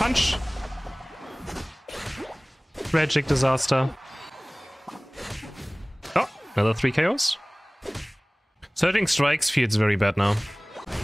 Punch. Tragic disaster. Oh, another three KOs. Surging strikes feels very bad now.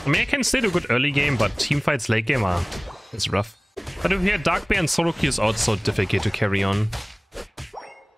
I mean, I can still do good early game, but team fights late game are it's rough. But if here, Dark Bear and Solo Q is also difficult to carry on.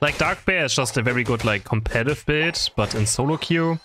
Like, Dark Bear is just a very good, like, competitive build, but in solo queue...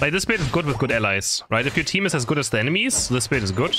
Like, this build is good with good allies, right? If your team is as good as the enemies, this build is good.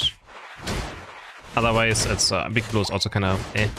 Otherwise, it's uh, Big Blue is also kind of eh.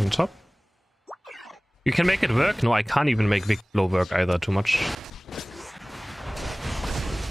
On top. You can make it work? No, I can't even make Big Blow work either too much.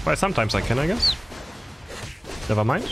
Well, sometimes I can, I guess. Never mind.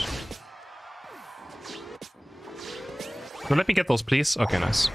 So let me get those, please. Okay, nice.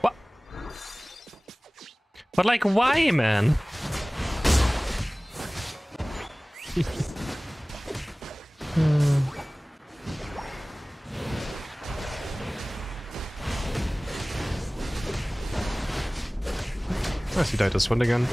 What? But like, why, man? Hmm. I see died this one again.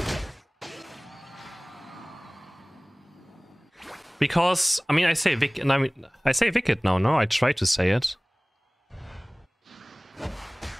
Because, I mean, I say Vic, and I mean, I say Wicked now, no? I try to say it.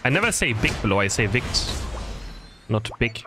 I never say big below, I say Vict. Not big.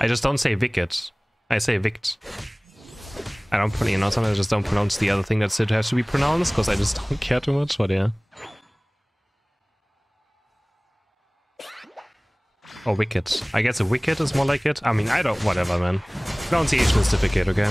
I just don't say wicked. I say vict. I don't, you know, sometimes I just don't pronounce the other thing that still has to be pronounced, because I just don't care too much, but yeah. Or wicked. I guess a wicked is more like it. I mean, I don't, whatever, man. Pronunciation is difficult, okay?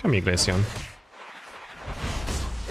Come here, Glaceon.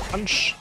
Punch.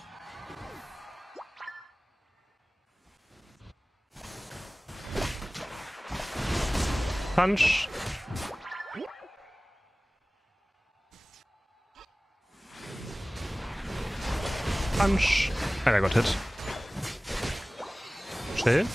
Punch. Punch. And I got hit. Schnell.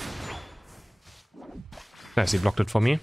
Nice, he blocked it for me.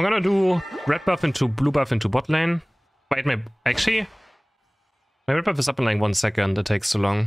I'm gonna do red buff into blue buff into bot lane. Wait, my actually, my red buff is up in like one second. It takes too long.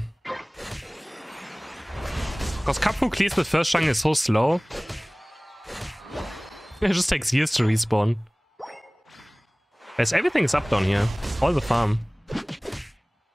Because Kapu clears with first jungle is so slow. It just takes years to respawn. As everything's up down here. All the farm.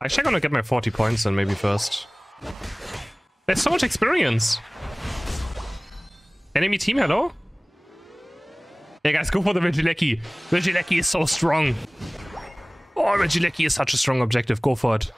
Actually, I'm gonna get my 40 points then maybe first. There's so much experience. Enemy team, hello? Yeah, guys, go for the Regieleki. Regieleki is so strong. Oh, Regieleki is such a strong objective. Go for it.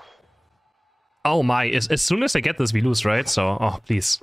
Oh my, as, as soon as I get this, we lose, right? So, oh, please.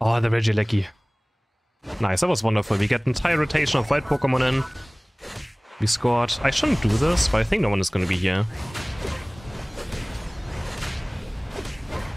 Oh, the Regieleki. Nice, that was wonderful. We get entire rotation of white Pokemon in. We scored. I shouldn't do this, but I think no one is going to be here.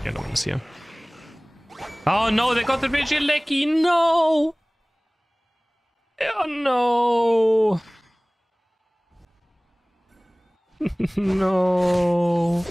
Yeah, no one is here. Oh no, they got the Regieleki! No! Oh no! no!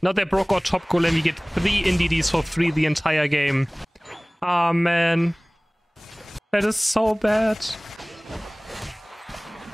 Now they broke our top golem, we get three NDDs for free the entire game. Ah oh, man. That is so bad.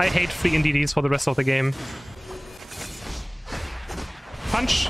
I hate free NDDs for the rest of the game. Punch!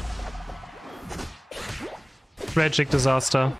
Tragic disaster.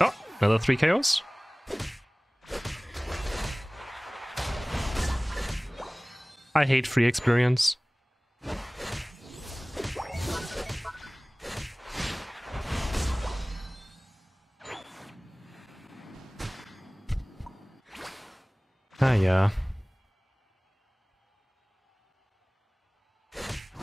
Oh, another three KOs. I hate free experience. Ah, yeah.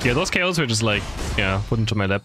Yeah, those KOs were just like, yeah, put into my lap.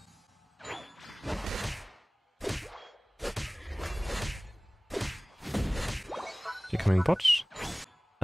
You're coming, bot.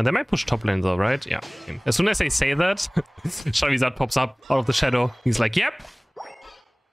And they might push top lane though, right? Yeah. As soon as I say that, Charizard pops up out of the shadow. He's like, yep,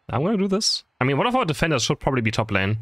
I'm gonna do this. I mean, one of our defenders should probably be top lane.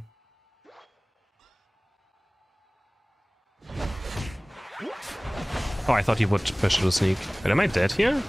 Oh, I thought he would push to sneak. But am I dead here?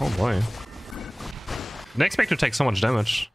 Oh boy. Didn't expect to take so much damage.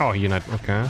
Oh, Unite, okay.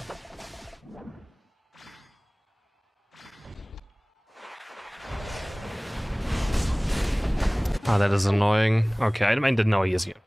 Ah, that is annoying. Okay, I didn't know he is here.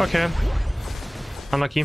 Okay. Unlucky.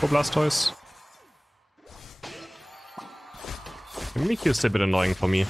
Go Blastoise. Mimikyu is a bit annoying for me.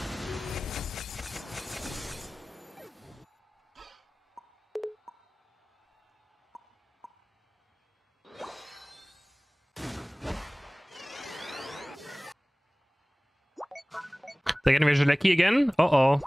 They're getting Regieleki again? Uh-oh.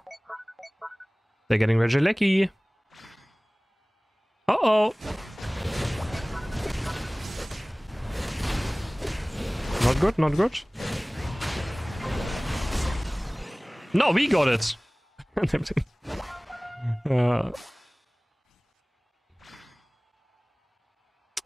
They're getting Regieleki. Uh-oh. Not good, not good. No, we got it. uh,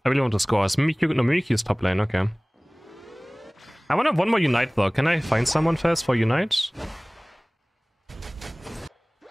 I really want to score. Is Mimikyu, no, Mimikyu is top lane, okay. I want to have one more Unite though. Can I find someone first for Unite?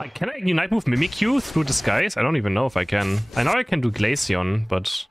Uh, can I Unite move Mimikyu through disguise? I don't even know if I can. I know I can do Glaceon, but...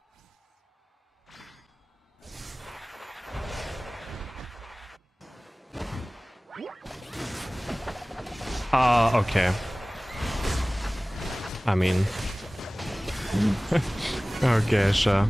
Ah, uh, okay. I mean... okay, sure.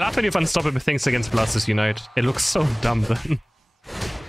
I love when you've unstoppable things against Blastoise Unite. It looks so dumb then.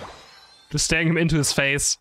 Just staring him into his face.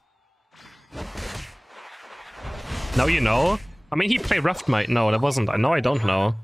Now you know. I mean, he played roughed might. No, that wasn't. I know I don't know.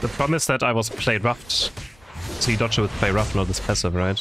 The problem is that I was played roughed. So he dodger would play rough, not this passive, right?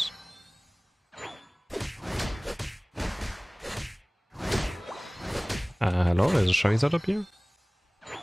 Uh, hello, there's a Charizard up here?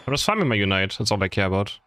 I'm just farming my Unite, that's all I care about.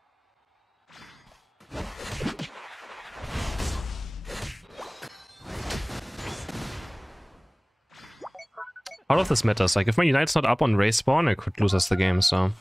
All of this matters, like if my Unite's not up on respawn, I could lose us the game, so...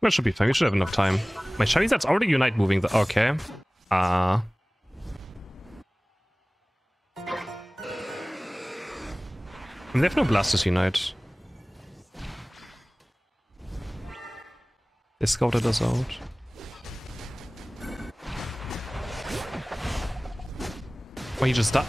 That should be fine, we should have enough time. My Charizard's already Unite moving, the okay. Uh... And they have no Blastoise Unite. They scouted us out. Oh, he just died.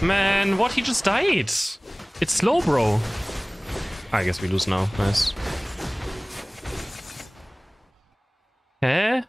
Man, what? He just died. It's slow, bro. I guess we lose now. Nice. Eh?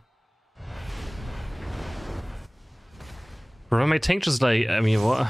Bro, my tank just like, I mean, what?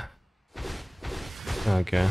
Okay.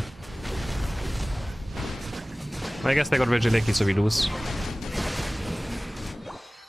I guess they got Regieleki, so we lose.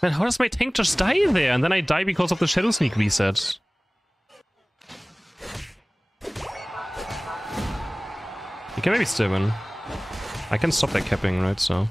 Man, how does my tank just die there? And then I die because of the Shadow Sneak reset. Can maybe still win. I can stop that capping, right, so...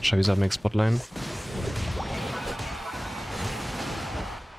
Charizard makes bot lane.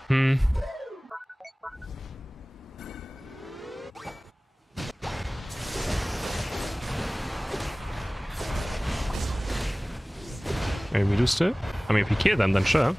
Hmm. Maybe we do still? I mean, if we kill them, then sure.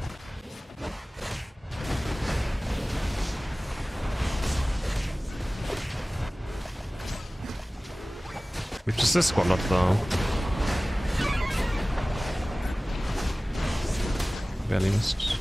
Which is this squad not though? Barely missed.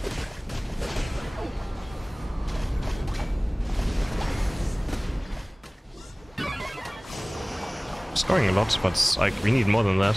Scoring a lot, but like we need more than that.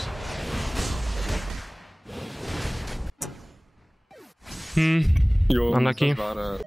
Hm. Jo, Unlucky. Das war der.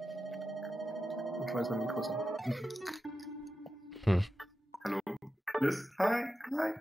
Ich uh, weiß mein Mikro Hm. Hallo. Yes. Hi. Hi.